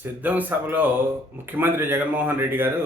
సిద్ధం సభలో ముఖ్యమంత్రి జగన్మోహన్ రెడ్డి గారు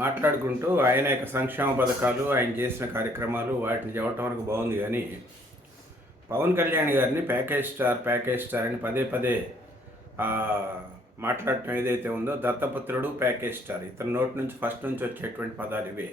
మాట్లాడుకుంటూ ఆయన యొక్క సంక్షేమ పథకాలు ఆయన చేసిన కార్యక్రమాలు వాటిని చెప్పడం వరకు బాగుంది కానీ పవన్ కళ్యాణ్ గారిని ప్యాకేజ్ స్టార్ ప్యాకేజ్ స్టార్ అని పదే పదే మాట్లాడటం ఏదైతే ఉందో దత్తపుత్రుడు ప్యాకేజ్ స్టార్. ఇతని నోటి నుంచి ఫస్ట్ నుంచి వచ్చేటువంటి పదాలు ఇవే.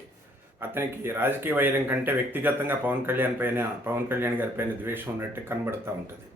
అతనికి రాజకీయ వైరం కంటే వ్యక్తిగతంగా పవన్ కళ్యాణ్ పైన పవన్ కళ్యాణ్ గారి పైన ద్వేషం ఉన్నట్టు కనబడుతూ ఉంటుంది.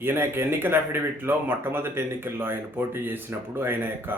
ఈయన యొక్క ఎన్నికల అఫిడవిట్లో మొట్టమొదటి ఎన్నికల్లో ఆయన పోటీ చేసినప్పుడు ఆయన యొక్క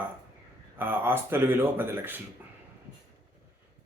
ఆస్తుల విలువ పది లక్షలు.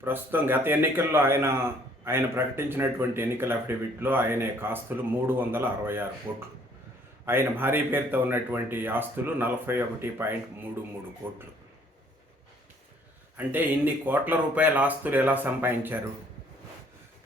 ప్రస్తుతం గత ఎన్నికల్లో ఆయన ఆయన ప్రకటించినటువంటి ఎన్నికల అఫిడవిట్లో ఆయన యొక్క ఆస్తులు మూడు వందల అరవై ఆరు కోట్లు. ఆయన భారీ పేరుతో ఉన్నటువంటి ఆస్తులు నలభై ఒకటి పాయింట్ మూడు మూడు కోట్లు. అంటే ఇన్ని కోట్ల రూపాయల ఆస్తులు ఎలా సంపాదించారు?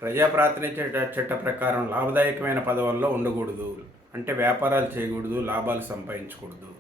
ప్రజాప్రాతినిధ్య చట్ట ప్రకారం లాభదాయకమైన పదవుల్లో ఉండకూడదు. అంటే వ్యాపారాలు చేయకూడదు లాభాలు సంపాదించకూడదు.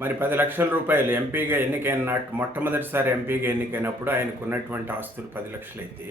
మరి పది లక్షల రూపాయలు ఎంపీగా ఎన్నికైన నాటి మొట్టమొదటిసారి ఎంపీగా ఎన్నికైనప్పుడు ఆయనకు ఉన్నటువంటి ఆస్తులు పది లక్షలైతే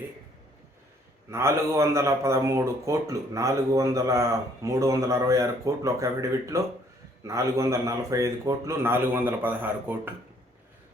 నాలుగు వందల పదమూడు కోట్లు నాలుగు వందల మూడు వందల అరవై ఆరు కోట్లు ఒక అఫిడవిట్లో నాలుగు వందల నలభై ఐదు కోట్లు నాలుగు వందల పదహారు కోట్లు.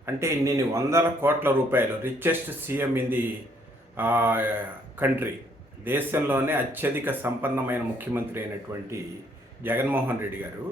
అంటే ఇన్ని వందల కోట్ల రూపాయలు richest CM in the country. దేశంలోనే అత్యధిక సంపన్నమైన ముఖ్యమంత్రి అయినటువంటి జగన్మోహన్ రెడ్డి గారు.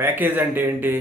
ప్యాకేజ్ అంటే ఏంటి?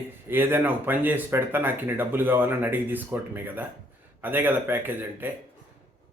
ఏదైనా ఒక పని చేసి పెడతా నాకు ఇన్ని డబ్బులు కావాలని అడిగి తీసుకోవటమే కదా. అదే కదా ప్యాకేజ్ అంటే.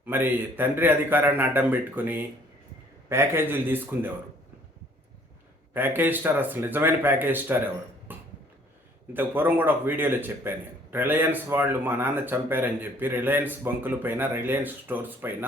మరి తండ్రి అధికారాన్ని అడ్డం పెట్టుకుని ప్యాకేజీలు తీసుకుందేవారు ప్యాకేజ్ స్టార్ అసలు నిజమైన ప్యాకేజ్ స్టార్ ఎవరు? ఇంతకు పూర్వం కూడా ఒక వీడియోలో చెప్పాను నేను. రిలయన్స్ వాళ్ళు మా నాన్న చంపారని చెప్పి రిలయన్స్ బంకుల పైన రిలయన్స్ స్టోర్స్ పైన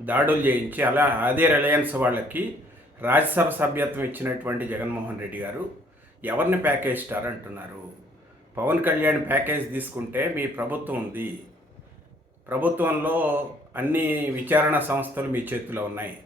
దాడులు చేయించి అలా అదే రిలయన్స్ వాళ్ళకి రాజ్యసభ సభ్యత్వం ఇచ్చినటువంటి జగన్మోహన్ రెడ్డి గారు ఎవరిని ప్యాకేజ్ స్టార్ అంటున్నారు? పవన్ కళ్యాణ్ ప్యాకేజ్ తీసుకుంటే మీ ప్రభుత్వం ఉంది. ప్రభుత్వంలో అన్ని విచారణ సంస్థలు మీ చేతిలో ఉన్నాయి.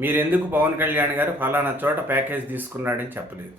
మీరెందుకు పవన్ కళ్యాణ్ గారు ఫలానా చోట ప్యాకేజ్ తీసుకున్నాడని చెప్పలేదు.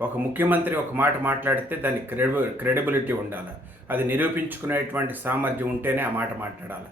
ఒక ముఖ్యమంత్రి ఒక మాట మాట్లాడితే దానికి క్రెడి క్రెడిబిలిటీ ఉండాలి. అది నిరూపించుకునేటువంటి సామర్థ్యం ఉంటేనే ఆ మాట మాట్లాడాలి.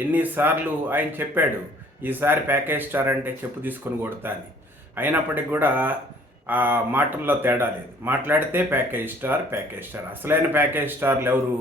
ఎన్నిసార్లు ఆయన చెప్పాడు ఈసారి ప్యాకేజ్ స్టార్ అంటే చెప్పు తీసుకుని కొడతా అని అయినప్పటికీ కూడా ఆ మాటల్లో తేడా లేదు. మాట్లాడితే ప్యాకేజ్ స్టార్ ప్యాకేజ్ స్టార్ అసలైన ప్యాకేజ్ స్టార్లు ఎవరు?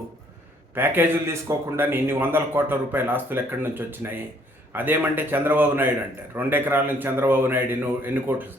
ప్యాకేజీలు తీసుకోకుండా ఇన్ని వందల కోట్ల రూపాయల ఆస్తులు ఎక్కడి నుంచి వచ్చినాయి? అదేమంటే చంద్రబాబు నాయుడు అంటారు రెండు ఎకరాల నుంచి చంద్రబాబు నాయుడు ఎన్ని ఎన్ని కోట్లు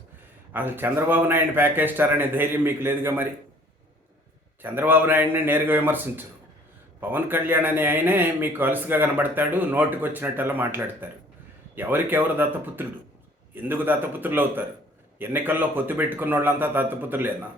అసలు చంద్రబాబు నాయుడు ప్యాకేజ్ అనే ధైర్యం మీకు లేదుగా మరి? చంద్రబాబు నాయుడిని నేరుగా విమర్శించరు. పవన్ కళ్యాణ్ అనే ఆయనే మీకు అలుసుగా కనబడతాడు నోటికి వచ్చినట్టల్లా మాట్లాడతారు. ఎవరికి ఎవరు దత్తపుత్రుడు ఎందుకు దత్తపుత్రులు అవుతారు? ఎన్నికల్లో పొత్తు పెట్టుకున్న వాళ్ళంతా దత్తపుత్రులేనా?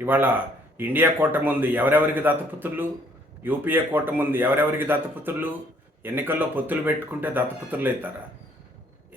ఇవాళ ఇండియా కోట ముందు ఎవరెవరికి దత్తపుత్రులు? యూపీఏ కోట ఉంది ఎవరెవరికి దత్తపుత్రులు? ఎన్నికల్లో పొత్తులు పెట్టుకుంటే దత్తపుత్రులు అవుతారా?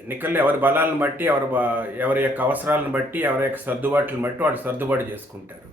ఎన్నికల్లో ఎవరి బలాలను బట్టి ఎవరి ఎవరి యొక్క అవసరాలను బట్టి ఎవరి యొక్క సర్దుబాట్లను బట్టి వాళ్ళు సర్దుబాటు చేసుకుంటారు.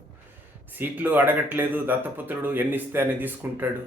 సీట్లు అడగట్లేదు దత్తపుత్రుడు ఎన్ని ఇస్తే అని తీసుకుంటాడు.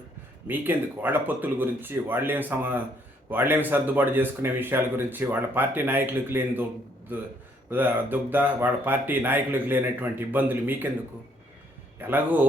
మీకెందుకు? వాళ్ళ పొత్తుల గురించి వాళ్ళేం సమ వాళ్ళేం సర్దుబాటు చేసుకునే విషయాల గురించి వాళ్ళ పార్టీ నాయకులకు లేని దుగ్ధ వాళ్ళ పార్టీ నాయకులకు లేనటువంటి ఇబ్బందులు మీకెందుకు? ఎలాగూ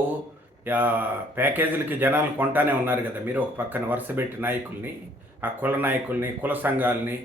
ప్యాకేజీలకి జనాలు కొంటానే ఉన్నారు కదా. మీరు ఒక పక్కన వరుసపెట్టి నాయకుల్ని ఆ కుల నాయకుల్ని కుల సంఘాలని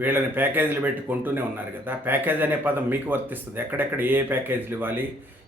వీళ్ళని ప్యాకేజీలు పెట్టి కొంటూనే ఉన్నారు కదా. ప్యాకేజ్ అనే పదం మీకు వర్తిస్తుంది. ఎక్కడెక్కడ ఏ ప్యాకేజీలు ఇవ్వాలి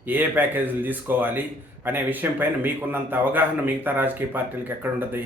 ఏ ప్యాకేజీలు తీసుకోవాలి అనే విషయం పైన మీకున్నంత అవగాహన మిగతా రాజకీయ పార్టీలకు ఎక్కడ ఉండదు.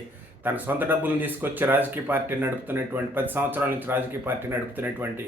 తన సొంత డబ్బులు తీసుకొచ్చి రాజకీయ పార్టీ నడుపుతున్నటువంటి పది సంవత్సరాల నుంచి రాజకీయ పార్టీ నడుపుతున్నటువంటి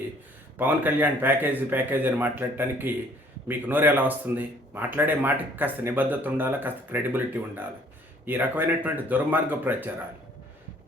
పవన్ కళ్యాణ్ ప్యాకేజీ ప్యాకేజీ అని మాట్లాడటానికి మీకు నోరు ఎలా వస్తుంది? మాట్లాడే మాటకి కాస్త నిబద్ధత ఉండాలి? కాస్త క్రెడిబిలిటీ ఉండాలి? ఈ రకమైనటువంటి దుర్మార్గ ప్రచారాలు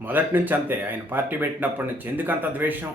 మొదటి నుంచి అంతే. ఆయన పార్టీ పెట్టినప్పటి నుంచి. ఎందుకంత ద్వేషం?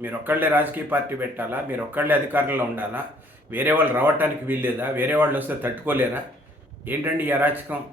మీరు ఒక్కళ్ళే రాజకీయ పార్టీ పెట్టాలా? మీరు ఒక్కళ్ళే అధికారంలో ఉండాలా? వేరే వాళ్ళు రావటానికి వీల్లేదా? వేరే వాళ్ళు వస్తే తట్టుకోలేరా? ఏంటండి ఈ అరాచకం?